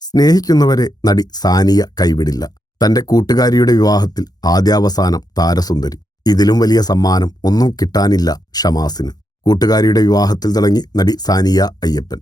സ്നേഹിക്കുന്നവരെ നടി സാനിയ കൈവിടില്ല. തന്റെ കൂട്ടുകാരിയുടെ വിവാഹത്തിൽ ആദ്യാവസാനം താരസുന്ദരി. ഇതിലും വലിയ സമ്മാനം ഒന്നും കിട്ടാനില്ല ഷമാസിന്. കൂട്ടുകാരിയുടെ വിവാഹത്തിൽ തിളങ്ങി നടി സാനിയ അയ്യപ്പൻ.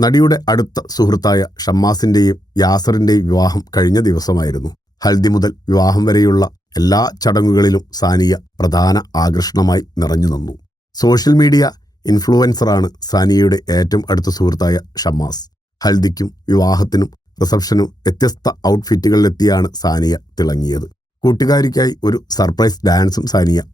നടിയുടെ അടുത്ത സുഹൃത്തായ ഷമ്മാസിന്റെയും യാസറിന്റെയും വിവാഹം കഴിഞ്ഞ ദിവസമായിരുന്നു. ഹൽദി മുതൽ വിവാഹം വരെയുള്ള എല്ലാ ചടങ്ങുകളിലും സാനിയ പ്രധാന ആകർഷണമായി നിറഞ്ഞു നിന്നു സോഷ്യൽ മീഡിയ ഇൻഫ്ലുവൻസറാണ് സാനിയയുടെ ഏറ്റവും അടുത്ത സുഹൃത്തായ ഷമാസ് ഹൽദിക്കും വിവാഹത്തിനും റിസപ്ഷനും വ്യത്യസ്ത ഔട്ട്ഫിറ്റുകളിലെത്തിയാണ് സാനിയ തിളങ്ങിയത്. കൂട്ടുകാരിക്കായി ഒരു സർപ്രൈസ് ഡാൻസും സാനിയ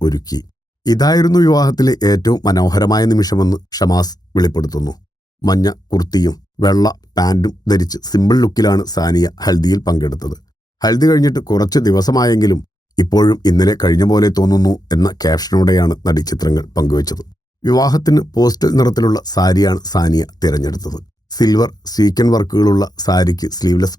ഒരുക്കി. ഇതായിരുന്നു വിവാഹത്തിലെ ഏറ്റവും മനോഹരമായ നിമിഷമെന്ന് ഷമാസ് വെളിപ്പെടുത്തുന്നു. മഞ്ഞ കുർത്തിയും വെള്ള പാന്റും ധരിച്ച് സിമ്പിൾ ലുക്കിലാണ് സാനിയ ഹൽദിയിൽ പങ്കെടുത്തത്. ഹൽദി കഴിഞ്ഞിട്ട് കുറച്ച് ദിവസമായെങ്കിലും ഇപ്പോഴും ഇന്നലെ കഴിഞ്ഞ പോലെ തോന്നുന്നു എന്ന ക്യാപ്ഷനോടെയാണ് നടി ചിത്രങ്ങൾ പങ്കുവച്ചത്. വിവാഹത്തിന് പോസ്റ്റൽ നിറത്തിലുള്ള സാരിയാണ് സാനിയ തിരഞ്ഞെടുത്തത്. സിൽവർ സ്വീക്കൻ വർക്കുകളുള്ള സാരിക്ക് സ്ലീവ്ലെസ്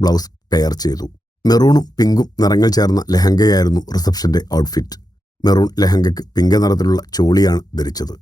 ബ്ലൗസ് പെയർ ചെയ്തു. മെറൂണും പിങ്കും നിറങ്ങൾ ചേർന്ന ലെഹങ്കയായിരുന്നു റിസപ്ഷന്റെ ഔട്ട്ഫിറ്റ്. മെറൂൺ ലെഹങ്കയ്ക്ക് പിങ്ക് നിറത്തിലുള്ള ചോളിയാണ് ധരിച്ചത്.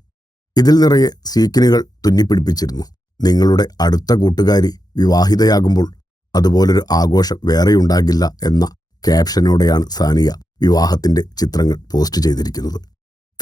ഇതിൽ നിറയെ സ്വീക്കിനുകൾ തുന്നിപ്പിടിപ്പിച്ചിരുന്നു. നിങ്ങളുടെ അടുത്ത കൂട്ടുകാരി വിവാഹിതയാകുമ്പോൾ അതുപോലൊരു ആഘോഷം വേറെയുണ്ടാകില്ല എന്ന ക്യാപ്ഷനോടെയാണ് സാനിയ വിവാഹത്തിന്റെ ചിത്രങ്ങൾ പോസ്റ്റ് ചെയ്തിരിക്കുന്നത്.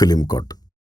Film coat.